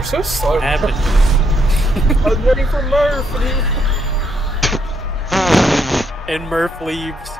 You're so slow. Happened. I was waiting for Murph. And he... and Murph leaves.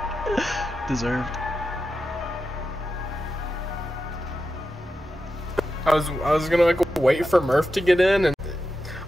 Deserved. I was I was gonna like wait for Murph to get in, and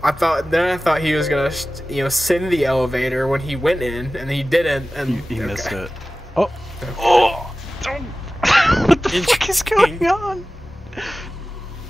I thought then I thought he was gonna you know send the elevator when he went in, and he didn't, and He, he okay. missed it. Oh. Oh. what the fuck is going on?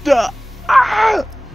Duh.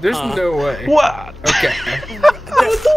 There's Uh. no way. What? Okay.